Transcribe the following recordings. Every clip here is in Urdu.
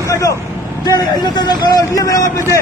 کٹو یہ میرے وہاں پہ تھے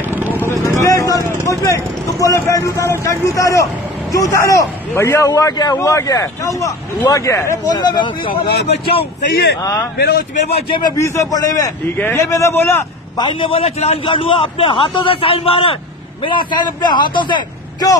یہ سر کچھ نہیں تم بولے پینٹ اتارو شرٹ اتارو کیوں اتارو بھیا ہوا کیا ہوا کیا ہوا ہوا کیا میں پولیس بچہ ہوں صحیح ہے ہاں۔ میرے کو میرے پاس جیب میں بیس روپے پڑے ہوئے۔ ٹھیک ہے۔ یہ میں نے بولا بھائی نے بولا چلان کاٹ ہوا اپنے ہاتھوں سے سائن مارا میرا سائن اپنے ہاتھوں سے کیوں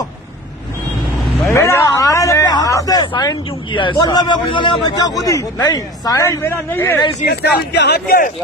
میرا سائن کیوں کیا ہے اس بول رہا کا؟ میں پولیس والے کا بچہ خود ہی۔ نہیں سائن میرا نہیں ہے۔ یہ سائن ان کے ہاتھ کے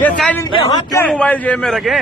یہ سائن ان کے ہاتھ کیوں کے موبائل جیب میں رکھیں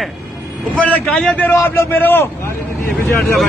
اوپر سے گالیاں دے رہے ہو آپ لوگ میرے کو۔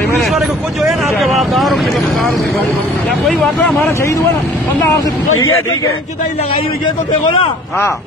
پولیس والے کو کچھ جو ہے نا آپ جوابدار یا کوئی بات نہیں ہمارا شہید ہوا نا بندہ آپ سے ہے، یہ ہے۔ لگائی ہوئی ہے تو دیکھو نا۔ ہاں۔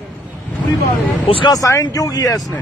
اس کا سائن کیوں کیا اس نے؟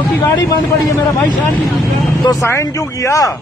اس کی گاڑی بند پڑی ہے میرا بھائی شان کی تو سائن کیوں کیا؟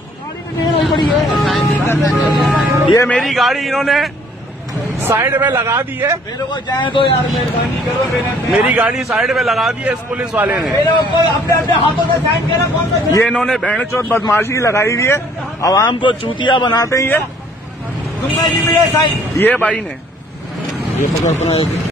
ہے یہ میری گاڑی انہوں نے سائڈ میں لگا دی ہے۔ میری گاڑی سائڈ میں لگا دی ہے اس پولیس والے نے۔ یہ انہوں نے بہن چوت بدماشی لگائی ہوئی ہے۔ عوام کو چوتیا بناتے ہی ہے ملے سائن۔ یہ بھائی نے۔